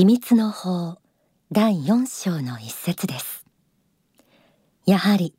秘密の法第4章の一節です。やはり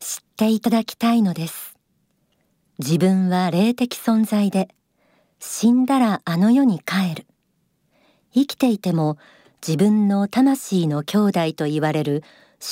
知っていただきたいのです。自分は霊的存在で死んだらあの世に帰る。生きていても自分の魂の兄弟と言われる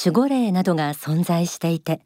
守護霊などが存在していて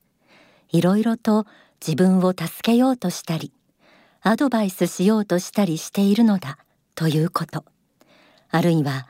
いろいろと自分を助けようとしたりアドバイスしようとしたりしているのだということ。あるいは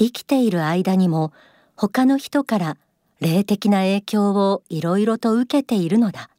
生きている間にも他の人から霊的な影響をいろいろと受けているのだ。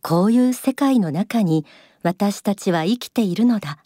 こういう世界の中に私たちは生きているのだ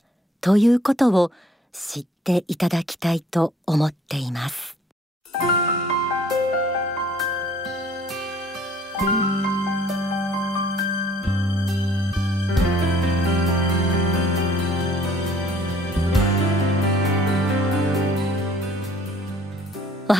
ということを知っていただきたいと思っています。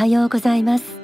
はようございます。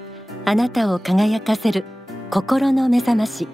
あなたを輝かせる心の目覚まし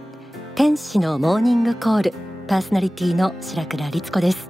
天使のモーニングコールパーソナリティの白倉律子です。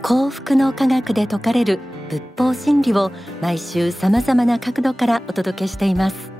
幸福の科学で説かれる仏法真理を毎週様々な角度からお届けしています。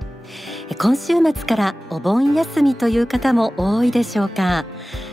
今週末からお盆休みという方も多いでしょうか。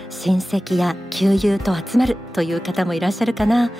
親戚や旧友と集まるという方もいらっしゃるかな。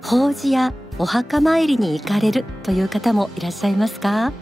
法事やお墓参りに行かれるという方もいらっしゃいますか。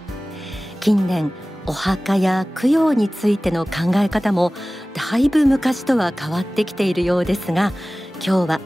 近年お墓や供養についての考え方もだいぶ昔とは変わってきているようですが今日は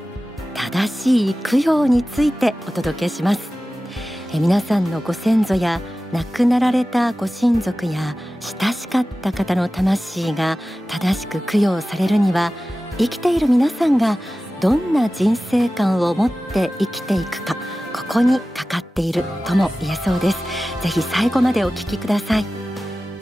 正しい供養についてお届けします。え皆さんのご先祖や亡くなられたご親族や親しかった方の魂が正しく供養されるには生きている皆さんがどんな人生観を持って生きていくかここにかかっているとも言えそうです。ぜひ最後までお聞きください。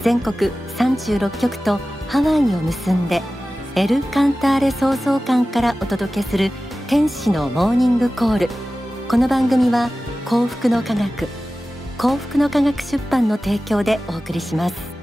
全国36局とハワイを結んでエル・カンターレ創造館からお届けする天使のモーニングコール。この番組は幸福の科学幸福の科学出版の提供でお送りします。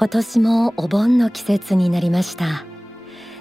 今年もお盆の季節になりました。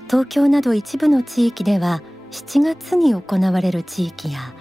東京など一部の地域では7月に行われる地域や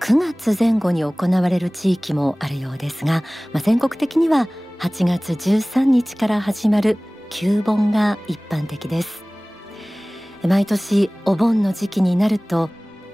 9月前後に行われる地域もあるようですが、まあ、全国的には8月13日から始まる旧盆が一般的です。毎年お盆の時期になると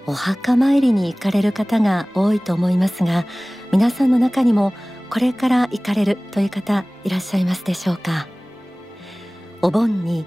お墓参りに行かれる方が多いと思いますが皆さんの中にもこれから行かれるという方いらっしゃいますでしょうか。お盆に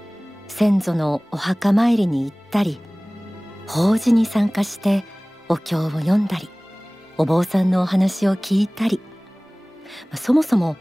先祖のお墓参りに行ったり法事に参加してお経を読んだりお坊さんのお話を聞いたりそもそも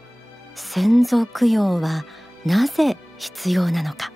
先祖供養はなぜ必要なのか。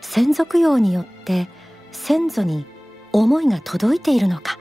先祖供養によって先祖に思いが届いているのか。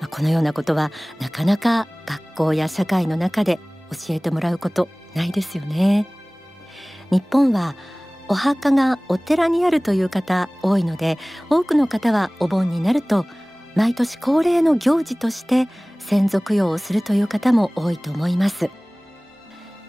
まあ、このようなことはなかなか学校や社会の中で教えてもらうことないですよね。日本はお墓がお寺にあるという方多いので多くの方はお盆になると毎年恒例の行事として先祖供養をするという方も多いと思います。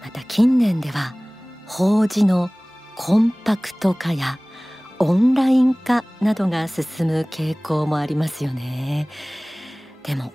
また近年では法事のコンパクト化やオンライン化などが進む傾向もありますよね。でも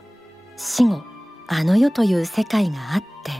死後あの世という世界があって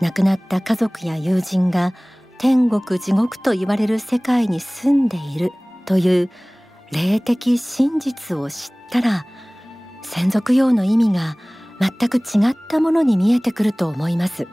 亡くなった家族や友人が天国地獄と言われる世界に住んでいるという霊的真実を知ったら先祖供養の意味が全く違ったものに見えてくると思います。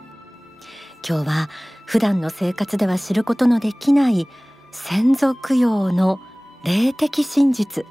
今日は普段の生活では知ることのできない先祖供養の霊的真実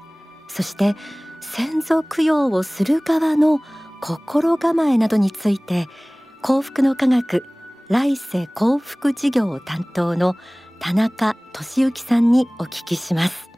そして先祖供養をする側の心構えなどについて幸福の科学来世幸福事業担当の田中俊之さんにお聞きします。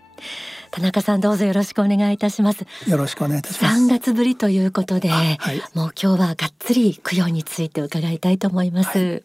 田中さんどうぞよろしくお願いいたします。よろしくお願いいたします。3月ぶりということで、はい、もう今日はがっつり供養について伺いたいと思います、はい、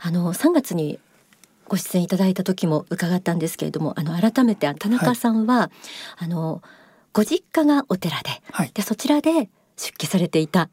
あの3月にご出演いただいた時も伺ったんですけれどもあの改めて田中さんは、はい、あのご実家がお寺で、はい、でそちらで出家されていた。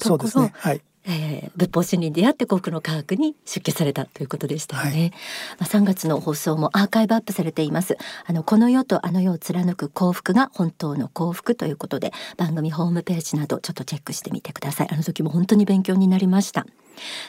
ところ、ねはい、えー、仏法真理に出会って幸福の科学に出家されたということでしたよね、はい、まあ、3月の放送もアーカイブアップされています。あのこの世とあの世を貫く幸福が本当の幸福ということで番組ホームページなどちょっとチェックしてみてください。あの時も本当に勉強になりました。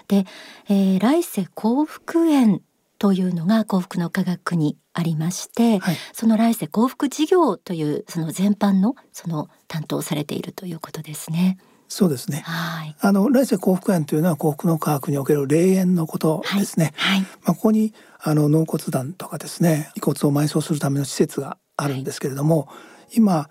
で、えー、来世幸福園というのが幸福の科学にありまして、はい、その来世幸福事業というその全般のその担当されているということですね。そうですね。はい。あの来世幸福園というのは幸福の科学における霊園のことですね。はい。はい、まあここにあの納骨壇とかですね、遺骨を埋葬するための施設があるんですけれども、はい、今、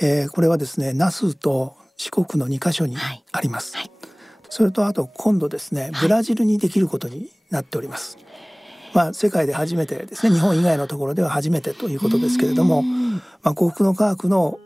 えー、これはですね、那須と四国の2カ所にあります。はい。それとあと今度ですね、ブラジルにできることになっております。まあ、世界で初めてですね。日本以外のところでは初めてということですけれども、まあ、幸福の科学の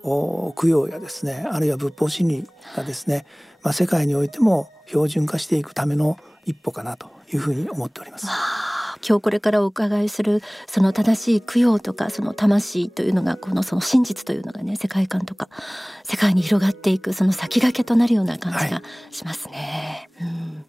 供養やですねあるいは仏法真理がですね、まあ、世界においても標準化していくための一歩かなというふうに思っております。今日これからお伺いするその正しい供養とかその魂というのがこのその真実というのがね世界観とか世界に広がっていくその先駆けとなるような感じがしますね。はい、うん、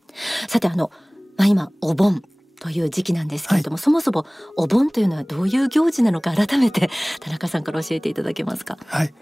さてあの、まあ、今お盆という時期なんですけれども、はい、そもそもお盆というのはどういう行事なのか改めて田中さんから教えていただけますか？はい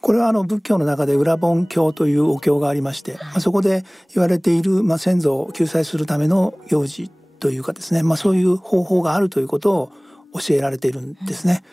これはあの仏教の中で裏盆教というお経がありまして、まあ、そこで言われている、まあ、先祖を救済するための行事というかですね、まあ、そういう方法があるということを教えられているんですね。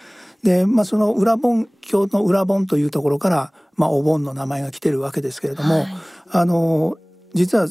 で、まあ、その裏盆教の裏盆というところから、まあ、お盆の名前が来てるわけですけれども、はい、あの実は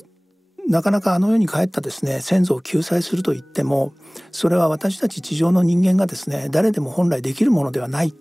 なかなかあの世に帰ったですね先祖を救済すると言ってもそれは私たち地上の人間がですね誰でも本来できるものではない。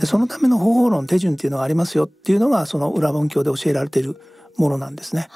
でそのための方法論手順っていうのがありますよっていうのがその裏文教で教えられているものなんですね。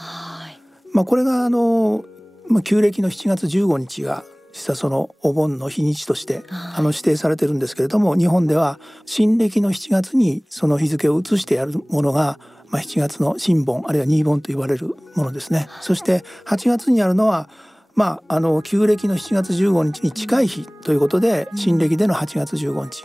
まあ、これがあの、まあ、旧暦の7月15日が実はそのお盆の日にちとしてあの指定されてるんですけれども日本では新暦の7月にその日付を移してやるものがまあ、7月の新盆あるいは新盆と言われるものですね。そして8月にあるのはまあ、あの旧暦の7月15日に近い日ということで新暦での8月15日、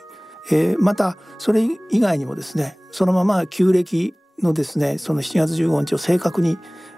えー、またそれ以外にもですねそのまま旧暦のですねその7月15日を正確に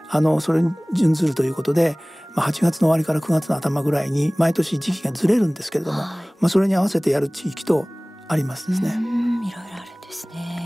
あのそれに準ずるということで、まあ、8月の終わりから9月の頭ぐらいに毎年時期がずれるんですけれども、まあ、それに合わせてやる地域とありますですね。いろいろあるですね。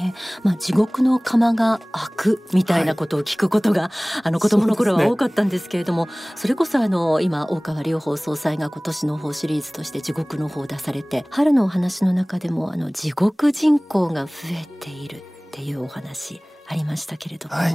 まあ地獄の釜が開くみたいなことを聞くことが、はい、あの子供の頃は多かったんですけれども、そ、ね,、れこそあの今大川隆法総裁が今年の法シリーズとして地獄の法を出されて、春のお話の中でもあの地獄人口が増えているっていうお話。ありましたけれども、はい、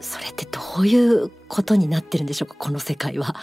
それってどういうことになってるんでしょうかこの世界は。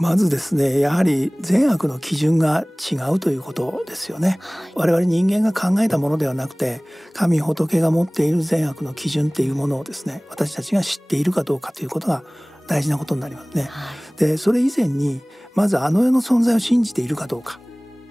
まずですねやはり善悪の基準が違うということですよね、はい、我々人間が考えたものではなくて神仏が持っている善悪の基準っていうものをですね私たちが知っているかどうかということが大事なことになりますね、はい、でそれ以前にまずあの世の存在を信じているかどうか。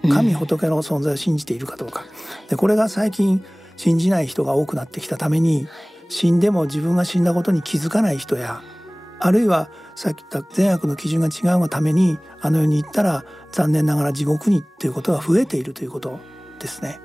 神仏の存在を信じているかどうか、でこれが最近信じない人が多くなってきたために死んでも自分が死んだことに気づかない人やあるいはさっき言った善悪の基準が違うがためにあの世に行ったら残念ながら地獄にということが増えているということですね。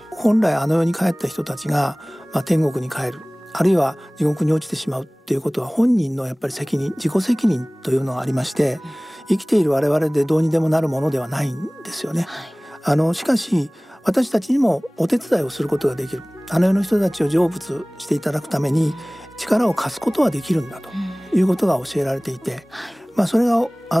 本来あの世に帰った人たちが、まあ、天国に帰るあるいは地獄に落ちてしまうっていうことは本人のやっぱり責任自己責任というのがありまして、生きている我々でどうにでもなるものではないんですよね。はい、あのしかし私たちにもお手伝いをすることができるあの世の人たちを成仏していただくために力を貸すことはできるんだということが教えられていて、まあ、それがあ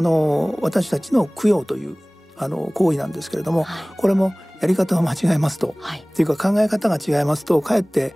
の私たちの供養というあの行為なんですけれども、これもやり方を間違えますと、はい、っていうか考え方が違いますとかえって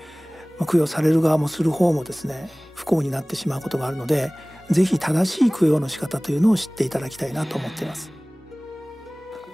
供養される側もする方もですね不幸になってしまうことがあるのでぜひ正しい供養の仕方というのを知っていただきたいなと思っています。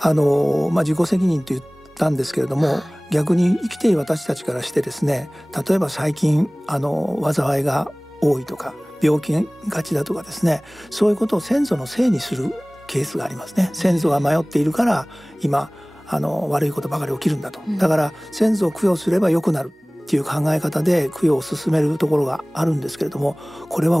あのまあ、自己責任と言ったんですけれども、逆に生きている私たちからしてですね例えば最近あの災いが多いとか病気がちだとかですねそういうことを先祖のせいにするケースがありますね。先祖が迷っているから今あの悪いことばかり起きるんだと。だから先祖を供養すれば良くなるっていう考え方で供養を進めるところがあるんですけれどもこれは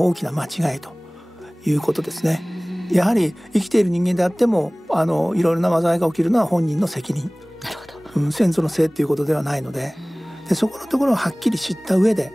大きな間違いということですね。やはり生きている人間であってもあのいろいろな災いが起きるのは本人の責任うん、先祖のせいっていうことではないのででそこのところをはっきり知った上で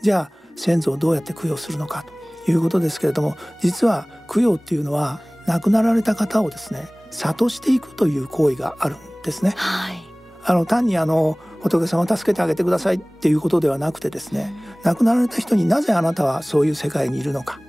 じゃあ先祖をどうやって供養するのかということですけれども実は供養っていうのは亡くなられた方をですね諭していくという行為があるんですね。はい、あの単にあの仏様を助けてあげてくださいっていうことではなくてですね、うん、亡くなられた人になぜあなたはそういう世界にいるのか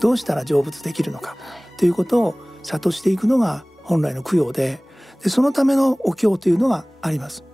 どうしたら成仏できるのかということを諭していくのが本来の供養ででそのためのお経というのがあります。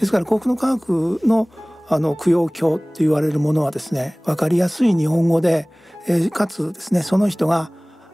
ですから幸福の科学のあの供養経と言われるものはですね分かりやすい日本語で、えー、かつですねその人が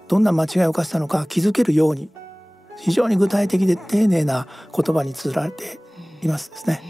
どんな間違いを犯したのか気づけるように非常に具体的で丁寧な言葉に綴られていますですね。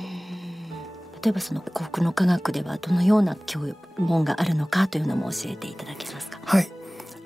例えばその幸福の科学ではどのような教問があるのかというのも教えていただけますか？はい、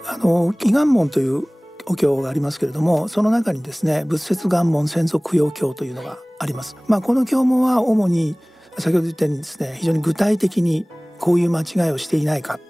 あの祈願門というお経がありますけれども、その中にですね仏説願門先祖供養経というのがあります。まあこの経文は主に先ほど言ったようにですね非常に具体的にこういう間違いをしていないか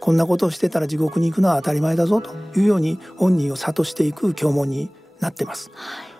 こんなことをしてたら地獄に行くのは当たり前だぞというように本人を諭していく経文になってます。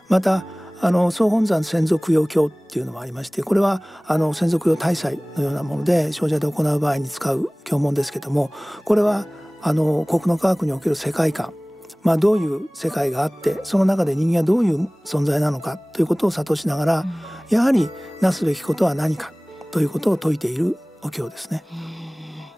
またあの総本山専属用経っていうのもありましてこれはあの専属用大祭のようなもので精者で行う場合に使う経文ですけどもこれはあの国の科学における世界観まあ、どういう世界があってその中で人間はどういう存在なのかということを諭しながら、うん、やはりなすべきことは何かということを説いているお経ですね。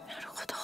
なるほど。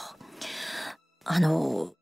あの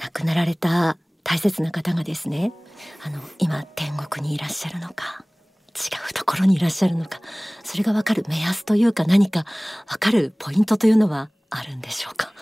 亡くなられた大切な方がですねあの今天国にいらっしゃるのか違うところにいらっしゃるのかそれが分かる目安というか何か分かるポイントというのはあるんでしょうか？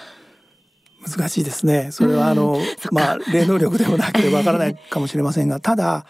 難しいですね。それはあの、まあ霊能力でもなければわからないかもしれませんが ただ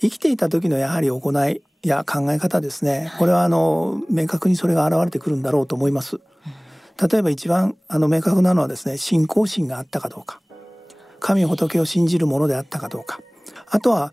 生きていた時のやはり行いや考え方ですね。これはあの明確にそれが現れてくるんだろうと思います。例えば一番あの明確なのはですね信仰心があったかどうか。神仏を信じるものであったかどうか。あとは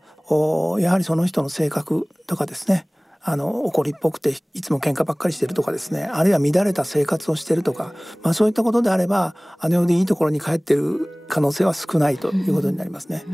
やはりその人の性格とかですねあの怒りっぽくていつも喧嘩ばっかりしてるとかですねあるいは乱れた生活をしてるとか、まあ、そういったことであればあの世でいいところに帰ってる可能性は少ないということになりますね。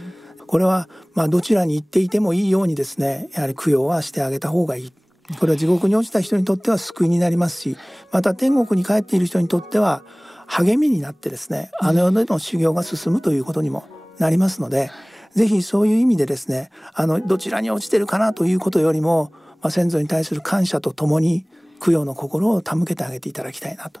これはまあどちらに行っていてもいいようにですねやはり供養はしてあげた方がいい。これは地獄に落ちた人にとっては救いになりますしまた天国に帰っている人にとっては励みになってですねあの世での修行が進むということにもなりますので、ぜひそういう意味でですねあのどちらに落ちてるかなということよりも、まあ、先祖に対する感謝とともに供養の心を手向けてあげていただきたいなと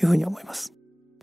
いうふうに思います。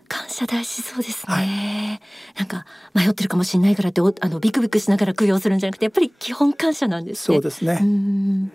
感謝大事そうですね、はい、なんか迷ってるかもしれないからってあのビクビクしながら供養するんじゃなくてやっぱり基本感謝なんです、ね、そうですね。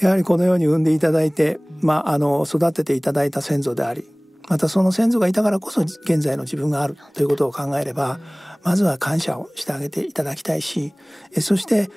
やはりこのように産んでいただいて、まあ、あの育てていただいた先祖でありまたその先祖がいたからこそ現在の自分があるということを考えればまずは感謝をしてあげていただきたいしそして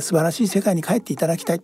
素晴らしい世界に帰っていただきたい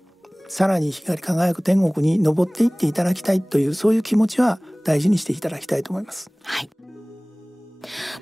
さらに光り輝く天国に登っていっていただきたいというそういう気持ちは大事にしていただきたいと思います。はい。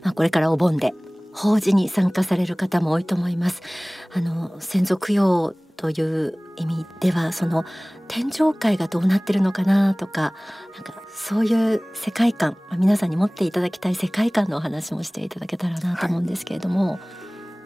まあこれからお盆で法事に参加される方も多いと思います。あの先祖供養という意味ではその天上界がどうなってるのかなとかなんかそういう世界観、まあ、皆さんに持っていただきたい世界観のお話もしていただけたらなと思うんですけれども、はい、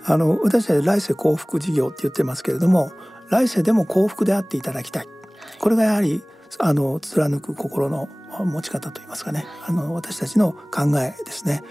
あの私たち来世幸福事業って言ってますけれども来世でも幸福であっていただきたい。これがやはりあの貫く心の持ち方といいますかね。あの私たちの考えですね。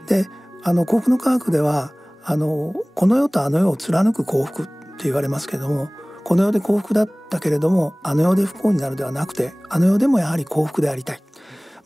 うん、であの幸福の科学ではあのこの世とあの世を貫く幸福って言われますけれどもこの世で幸福だったけれどもあの世で不幸になるではなくてあの世でもやはり幸福でありたい、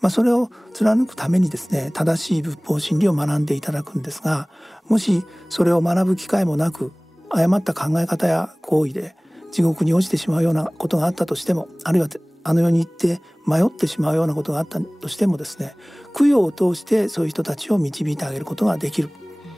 まあ、それを貫くためにですね正しい仏法真理を学んでいただくんですがもしそれを学ぶ機会もなく誤った考え方や行為で地獄に落ちてしまうようなことがあったとしてもあるいはあの世に行って迷ってしまうようなことがあったとしてもですね供養を通してそういう人たちを導いてあげることができる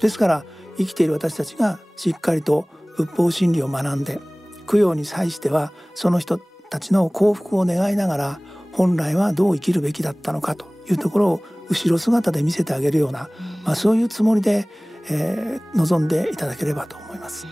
ですから生きている私たちがしっかりと仏法真理を学んで供養に際してはその人たちの幸福を願いながら本来はどう生きるべきだったのかというところを後ろ姿で見せてあげるような、まあ、そういうつもりで、えー、望んでいただければと思います。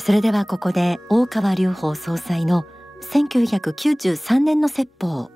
それではここで大川隆法総裁の1993年の説法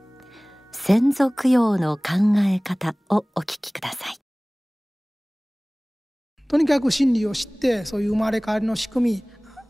先祖供養の考え方をお聞きください。とにかく真理を知ってそういう生まれ変わりの仕組み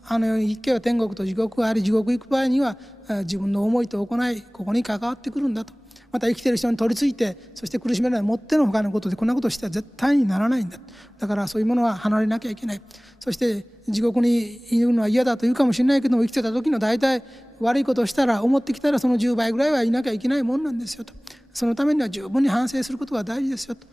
あの世に行けば天国と地獄があり地獄行く場合には自分の思いと行いここに関わってくるんだと。また生きてる人に取り付いてそして苦しめないもってのほかのことでこんなことをしては絶対にならないんだ。だからそういうものは離れなきゃいけない。そして地獄にいるのは嫌だと言うかもしれないけども生きてた時の大体悪いことをしたら思ってきたらその10倍ぐらいはいなきゃいけないもんなんですよと。そのためには十分に反省することが大事ですよと。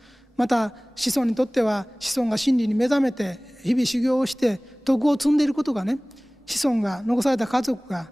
また子孫にとっては子孫が真理に目覚めて日々修行をして徳を積んでいることがね子孫が残された家族が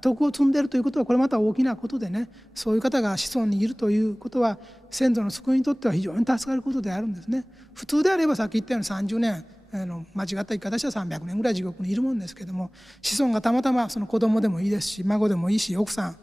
徳を積んでいるということはこれまた大きなことでねそういう方が子孫にいるということは先祖の救いにとっては非常に助かることであるんですね。普通であればさっき言ったように30年あの間違った言い方したら300年ぐらい地獄にいるもんですけども子孫がたまたまその子供でもいいですし孫でもいいし奥さん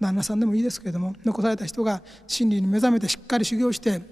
旦那さんでもいいですけども残された人が真理に目覚めてしっかり修行して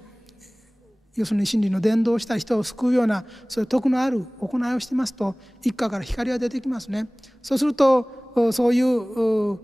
要するに真理の伝道した人を救うようなそういう徳のある行いをしてますと一家から光が出てきますね。そうするとそういう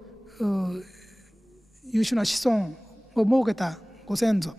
優秀な子孫を設けたご先祖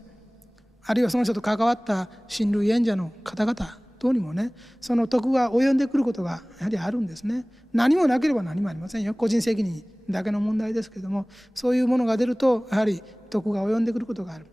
あるいはその人と関わった親類縁者の方々等にもねその徳が及んでくることがやはりあるんですね。何もなければ何もありませんよ個人責任だけの問題ですけどもそういうものが出るとやはり徳が及んでくることがある。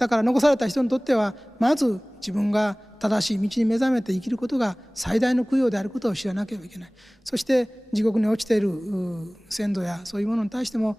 だから残された人にとってはまず自分が正しい道に目覚めて生きることが最大の供養であることを知らなければいけない。そして地獄に落ちている先祖やそういうものに対しても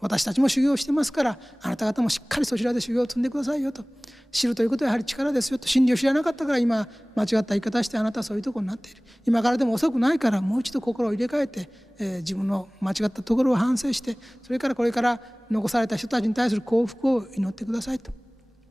私たちも修行してますからあなた方もしっかりそちらで修行を積んでくださいよと。知るということはやはり力ですよと。真理を知らなかったから今間違った言い方してあなたはそういうところになっている。今からでも遅くないからもう一度心を入れ替えて、えー、自分の間違ったところを反省してそれからこれから残された人たちに対する幸福を祈ってくださいと。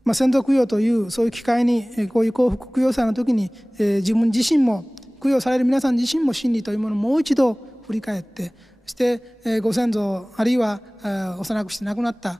まあ、先祖供養というそういう機会にこういう幸福供養祭の時に、えー、自分自身も供養される皆さん自身も真理というものをもう一度振り返ってそして、ご先祖あるいは、幼くして亡くなった、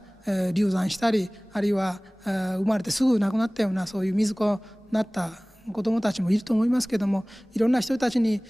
流産したりあるいは、生まれてすぐ亡くなったようなそういう水子になった子どもたちもいると思いますけどもいろんな人たちに、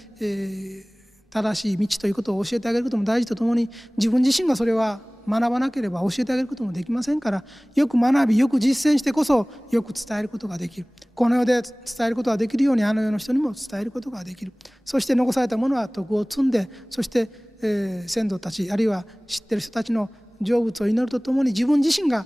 正しい道ということを教えてあげることも大事とともに自分自身がそれは学ばなければ教えてあげることもできませんからよく学びよく実践してこそよく伝えることができる。この世で伝えることができるようにあの世の人にも伝えることができる。そして残されたものは徳を積んでそしてえー、先祖たちあるいは知ってる人たちの成仏を祈るとともに自分自身が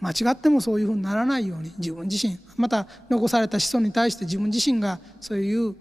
間違ってもそういうふうにならないように自分自身また残された子孫に対して自分自身がそういう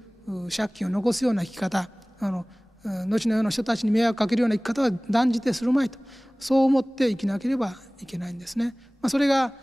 借金を残すような生き方あの後の世の人たちに迷惑かけるような生き方は断じてするまいとそう思って生きなければいけないんですね。まあ、それが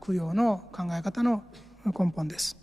供養の考え方の根本です。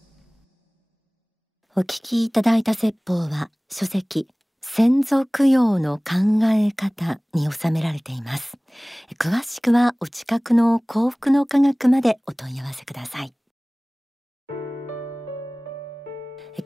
お聞きいただいた説法は書籍先祖供養の考え方に収められています。詳しくはお近くの幸福の科学までお問い合わせください。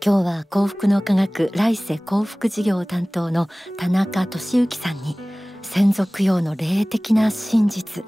今日は幸福の科学来世幸福事業担当の田中俊之さんに先祖供養の霊的な真実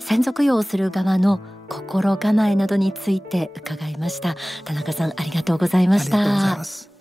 先祖供養をする側の心構えなどについて伺いました。田中さんありがとうございました。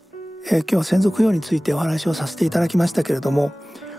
えー、今日は先祖供養についてお話をさせていただきましたけれども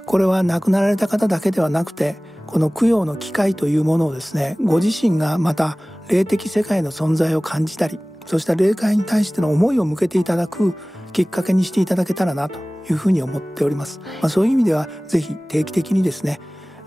これは亡くなられた方だけではなくてこの供養の機会というものをですねご自身がまた霊的世界の存在を感じたりそうした霊界に対しての思いを向けていただくきっかけにしていただけたらなというふうに思っております。まあ、そういう意味ではぜひ定期的にですね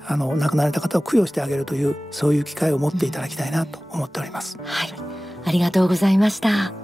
あの亡くなられた方を供養してあげるというそういう機会を持っていただきたいなと思っております。はい、ありがとうございました。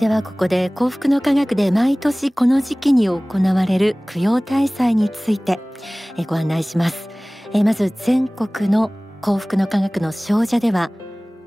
ではここで幸福の科学で毎年この時期に行われる供養大祭についてえご案内します。えまず全国の幸福の科学の少女では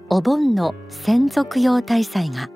お盆の先祖供養大祭が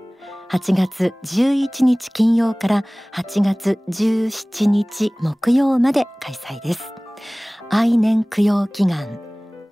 8月11日金曜から8月17日木曜まで開催です。愛年供養祈願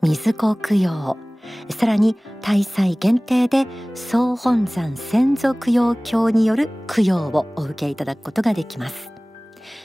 水子供養。さらに大祭限定で総本山先祖供養教による供養をお受けいただくことができます。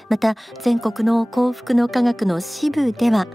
また全国の幸福の科学の支部では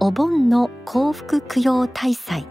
お盆の幸福供養大祭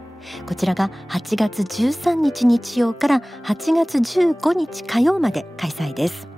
こちらが8月13日日曜から8月15日火曜まで開催です。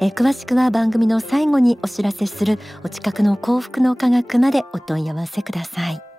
え詳しくは番組の最後にお知らせするお近くの幸福の科学までお問い合わせください。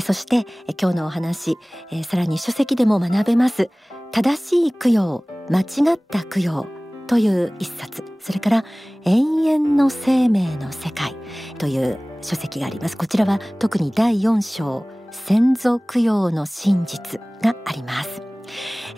そして今日のお話さらに書籍でも学べます。正しい供養間違った供養という一冊。それから永遠の生命の世界という書籍があります。こちらは特に第4章先祖供養の真実があります。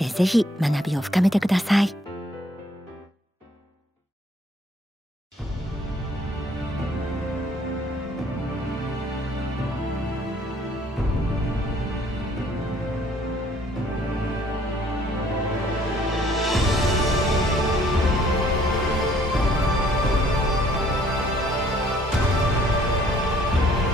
えぜひ学びを深めてください。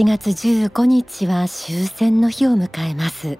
8月15日は終戦の日を迎えます。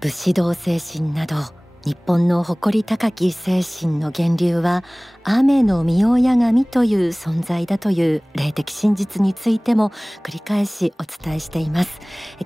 武士道精神など日本の誇り高き精神の源流は雨の御親神という存在だという霊的真実についても繰り返しお伝えしています。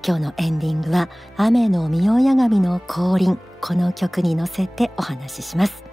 今日のエンディングは雨の御親神の降臨。この曲に乗せてお話しします。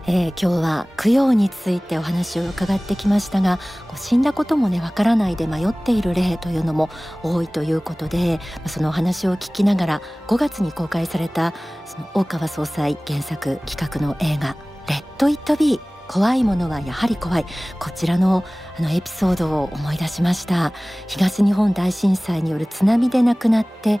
えー、今日は供養についてお話を伺ってきましたが死んだこともねわからないで迷っている例というのも多いということでそのお話を聞きながら5月に公開されたその大川総裁原作企画の映画「レッド・イット・ビー」怖いものはやはり怖い。こちらのあのエピソードを思い出しました。東日本大震災による津波で亡くなって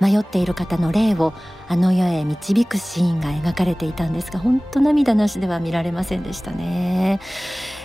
迷っている方の霊をあの世へ導くシーンが描かれていたんですが本当涙なしでは見られませんでしたね、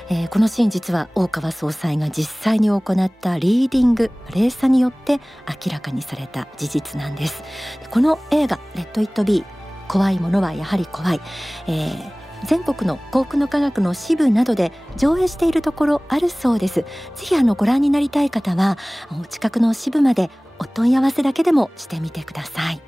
えー、このシーン実は大川総裁が実際に行ったリーディング霊査によって明らかにされた事実なんです。この映画レッドイットビー怖いものはやはり怖い、えー全国の幸福の科学の支部などで上映しているところあるそうです。ぜひあのご覧になりたい方はお近くの支部までお問い合わせだけでもしてみてください。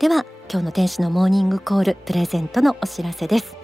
では今日の天使のモーニングコールプレゼントのお知らせです。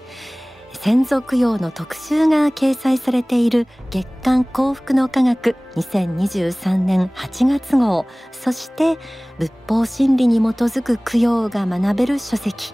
先祖供養の特集が掲載されている月刊幸福の科学2023年8月号。そして仏法真理に基づく供養が学べる書籍。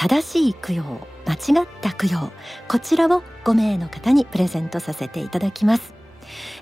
正しい供養間違った供養こちらを5名の方にプレゼントさせていただきます。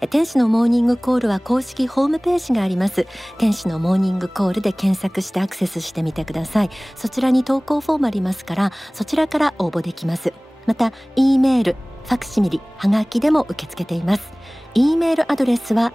天使のモーニングコールは公式ホームページがあります。天使のモーニングコールで検索してアクセスしてみてください。そちらに投稿フォームありますからそちらから応募できます。また E メールファクシミリはがきでも受け付けています。E メールアドレスは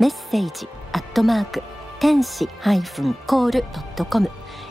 メッセージアットマーク天使ハイフンコールド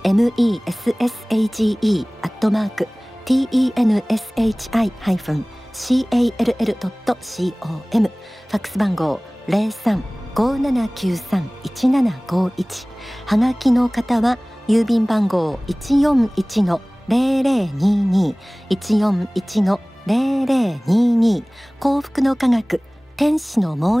message アットマーク tenshi-call.com ファックス番号零三五七九三一七五一はがきの方は郵便番号一四一の零零二二一四一の零零二二幸福の科学天使のモー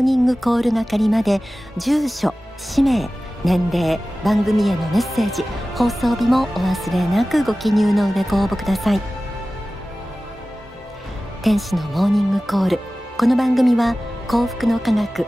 ニングコール係まで住所氏名年齢番組へのメッセージ放送日もお忘れなくご記入の上ご応募ください。天使のモーニングコール。この番組は幸福の科学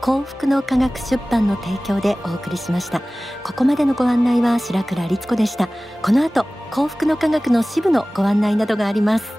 幸福の科学出版の提供でお送りしました。ここまでのご案内は白倉律子でした。この後幸福の科学の支部のご案内などがあります。